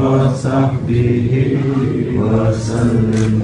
وصحبه وسلم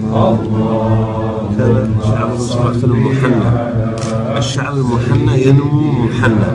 شعر الصبح المحنى الشعر المحنى ينمو محنى.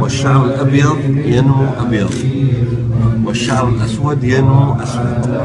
والشعر الأبيض ينمو أبيض. والشعر الأسود ينمو أسود.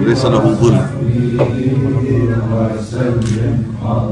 وليس له ظل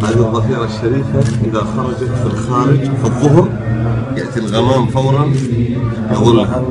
هذه الظفيرة الشريفة إذا خرجت في الخارج في الظهر يأتي الغمام فورا يظلها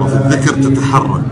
وفي الذكر تتحرك.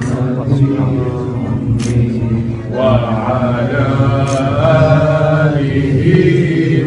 وعلى آله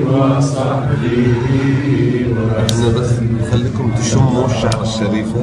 وصحبه إحنا بس نخليكم تشموا الشعر الشريفة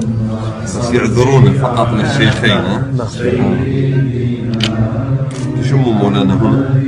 بس يعذرون فقط للشيخين. تشموا مولانا هنا.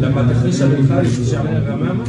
لما تخرجها بالخارج تجعلها غمامه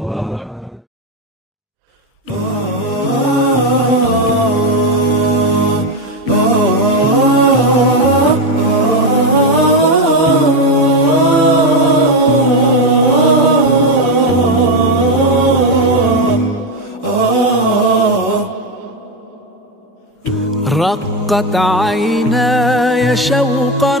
رقت عيناي شوقا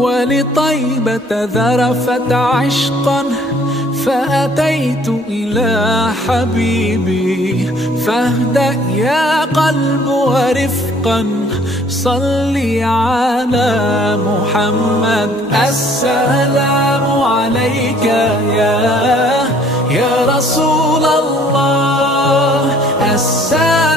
ولطيبة ذرفت عشقا فأتيت إلى حبيبي فاهدأ يا قلب ورفقا صلي على محمد. السلام عليك يا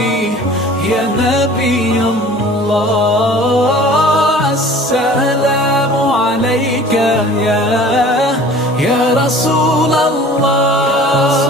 حبيبي يا نبي الله السلام عليك يا يا رسول الله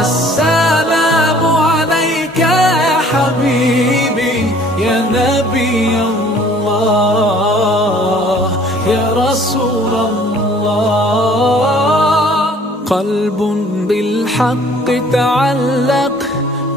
السلام عليك يا حبيبي يا نبي الله يا رسول الله. قلب بالحق تعلق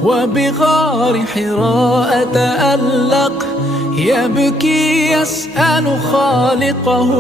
وبغار حراء تألق يبكي يسأل خالقه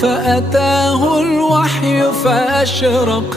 فأتاه الوحي فأشرق.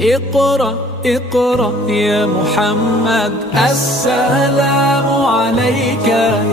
اقرأ اقرأ يا محمد السلام عليك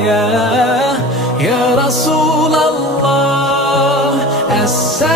يا يا رسول الله. السلام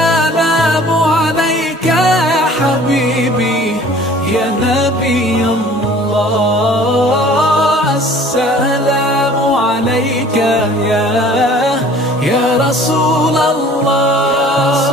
عليك يا رسول الله.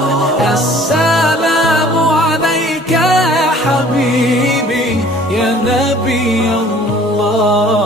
السلام عليك يا حبيبي يا نبي الله.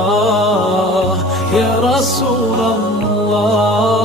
يا رسول الله.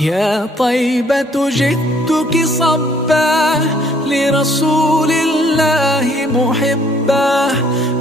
يا طيبة جئتك صبا لرسول الله محبا.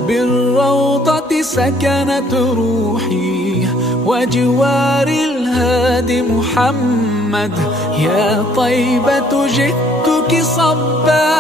بالروضة سكنت روحي وجوار الهادي محمد. يا طيبة جئتك صبا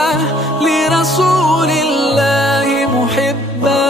لرسول الله محبا.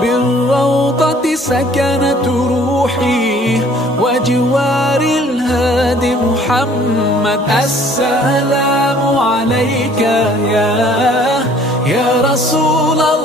بالروضة سكنت روحي وجوار الهادي محمد. السلام عليك يا يا رسول الله.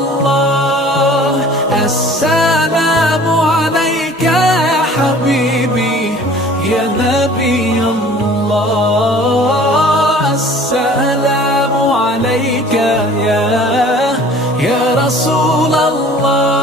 عليك يا يا رسول الله.